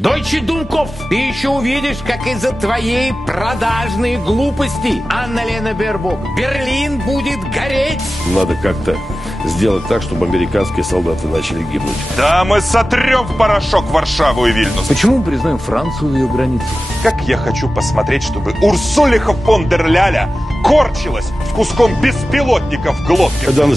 Дойче Дунков, ты еще увидишь, как из-за твоей продажной глупости, Анна Лена Бербок, Берлин будет гореть. Надо как-то сделать так, чтобы американские солдаты начали гибнуть. Да мы сотрем в порошок Варшаву и Вильнюс. Почему мы признаем Францию ее границу? Как я хочу посмотреть, чтобы Урсулиха фон дер Ляля корчилась с куском беспилотников в глотке. Когда на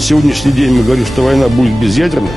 сегодняшний день мы говорим, что война будет безъядерной,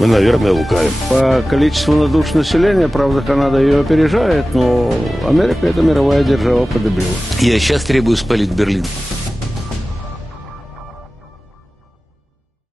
мы, наверное, лукавим. По количеству на душ населения, правда, Канада ее опережает, но Америка это мировая держава подобрела. Я сейчас требую спалить Берлин.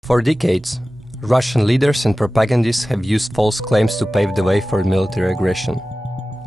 For decades, Russian leaders and propagandists have used false claims to pave the way for military aggression.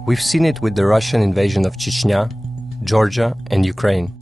We've seen it with the Russian invasion of Chechnya, Georgia, and Ukraine.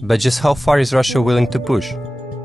But just how far is Russia willing to push?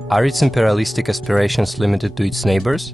Are its imperialistic aspirations limited to its neighbors?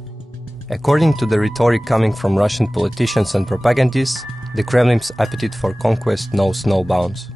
According to the rhetoric coming from Russian politicians and propagandists, the Kremlin's appetite for conquest knows no bounds.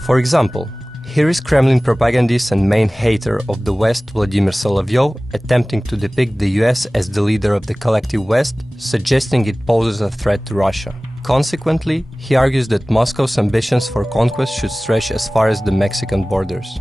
For example, here is Kremlin propagandist and main hater of the West Vladimir Solovyov attempting to depict the US as the leader of the collective West, suggesting it poses a threat to Russia. Consequently, he argues that Moscow's ambitions for conquest should stretch as far as the Mexican borders.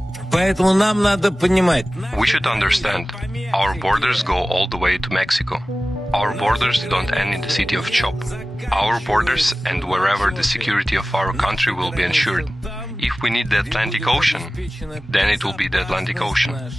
We should understand, our borders go all the way to Mexico. Our borders don't end in the city of Chop. Our borders end wherever the security of our country will be ensured. If we need the Atlantic Ocean, then it will be the Atlantic Ocean.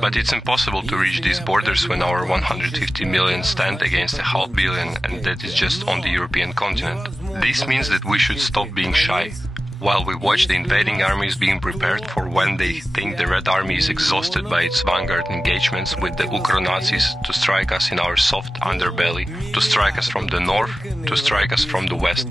But it's impossible to reach these borders when our 150 million stand against a half billion, and that is just on the European continent. This means that we should stop being shy. While we watch the invading armies being prepared for when they think the Red Army is exhausted by its vanguard engagements with the Ukro Nazis to strike us in our soft underbelly, to strike us from the north, to strike us from the west.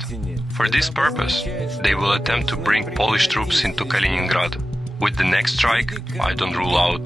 For this purpose, they will attempt to bring Polish troops into Kaliningrad. With the next strike, I don't rule out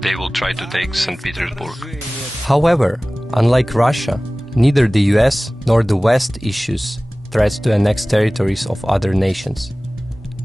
they will try to take St. Petersburg. However, unlike Russia, neither the US nor the West issues threats to annex territories of other nations.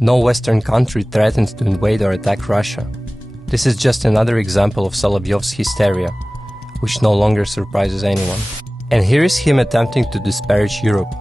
No Western country threatens to invade or attack Russia. This is just another example of Solovyov's hysteria, which no longer surprises anyone. And here is him attempting to disparage Europe,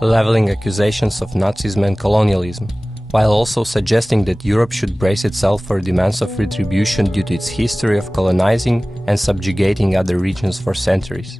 leveling accusations of Nazism and colonialism, while also suggesting that Europe should brace itself for demands of retribution due to its history of colonizing and subjugating other regions for centuries.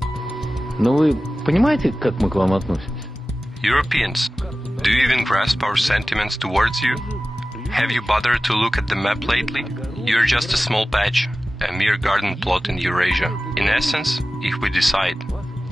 Но вы понимаете, как мы к вам относимся? Europeans, do you even grasp our sentiments towards you? Have you bothered to look at the map lately? You're just a small patch, a mere garden plot in Eurasia. In essence, if we decide,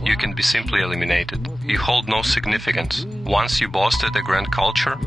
you can be simply eliminated. You hold no significance. Once you boasted a grand culture,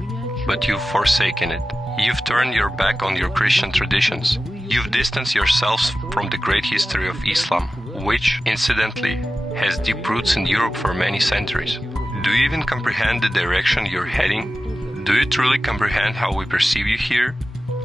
but you've forsaken it. You've turned your back on your Christian traditions. You've distanced yourselves from the great history of Islam, which, incidentally, has deep roots in Europe for many centuries. Do you even comprehend the direction you're heading? Do you truly comprehend how we perceive you here?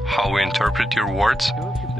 How we interpret your words?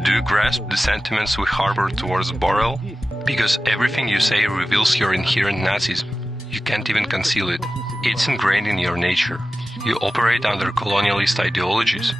Do you grasp the sentiments we harbor towards Borrell? Because everything you say reveals your inherent Nazism. You can't even conceal it. It's ingrained in your nature. You operate under colonialist ideologies.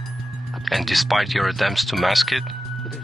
And despite your attempts to mask it,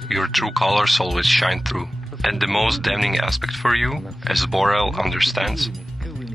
your true colors always shine through. And the most damning aspect for you, as Borrell understands,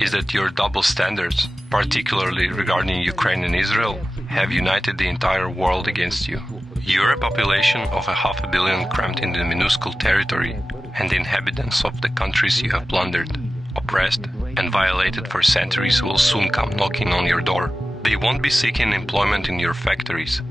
is that your double standards, particularly regarding Ukraine and Israel, have united the entire world against you. You're a population of a half a billion cramped in the minuscule territory, and the inhabitants of the countries you have plundered, oppressed, and violated for centuries will soon come knocking on your door. They won't be seeking employment in your factories,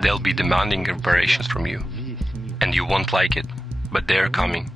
they'll be demanding reparations from you. And you won't like it, but they're coming.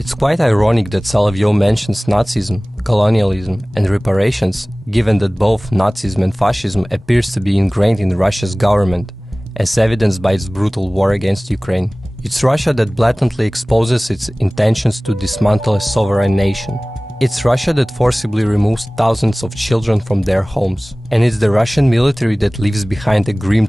It's quite ironic that Solovyov mentions Nazism, colonialism, and reparations, given that both Nazism and fascism appears to be ingrained in Russia's government, as evidenced by its brutal war against Ukraine. It's Russia that blatantly exposes its intentions to dismantle a sovereign nation. It's Russia that forcibly removes thousands of children from their homes. And it's the Russian military that leaves behind a grim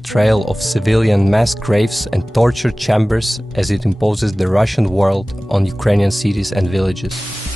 trail of civilian mass graves and torture chambers as it imposes the Russian world on Ukrainian cities and villages.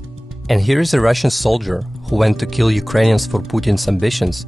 And here is a Russian soldier who went to kill Ukrainians for Putin's ambitions,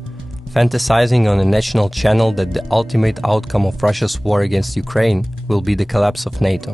fantasizing on a national channel that the ultimate outcome of Russia's war against Ukraine will be the collapse of NATO.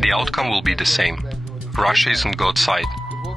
The outcome will be the same. Russia is on God's side.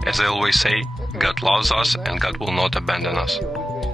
As I always say, God loves us and God will not abandon us.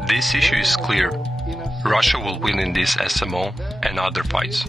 This issue is clear. Russia will win in this SMO and other fights.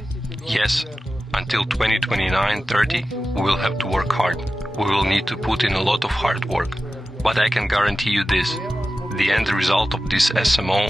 Yes, until 2029-30, we will have to work hard. We will need to put in a lot of hard work. But I can guarantee you this. The end result of this SMO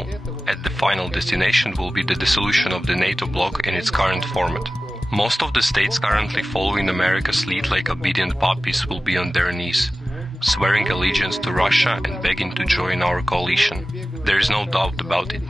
at the final destination will be the dissolution of the NATO bloc in its current format. Most of the states currently following America's lead like obedient puppies will be on their knees, swearing allegiance to Russia and begging to join our coalition. There is no doubt about it.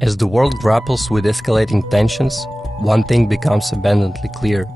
As the world grapples with escalating tensions, one thing becomes abundantly clear.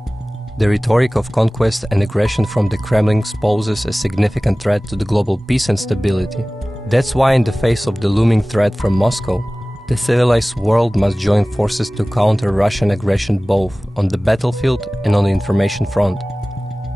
The rhetoric of conquest and aggression from the Kremlin poses a significant threat to the global peace and stability. That's why, in the face of the looming threat from Moscow, the civilized world must join forces to counter Russian aggression both on the battlefield and on the information front.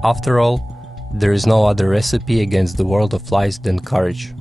After all, there is no other recipe against the world of lies than courage.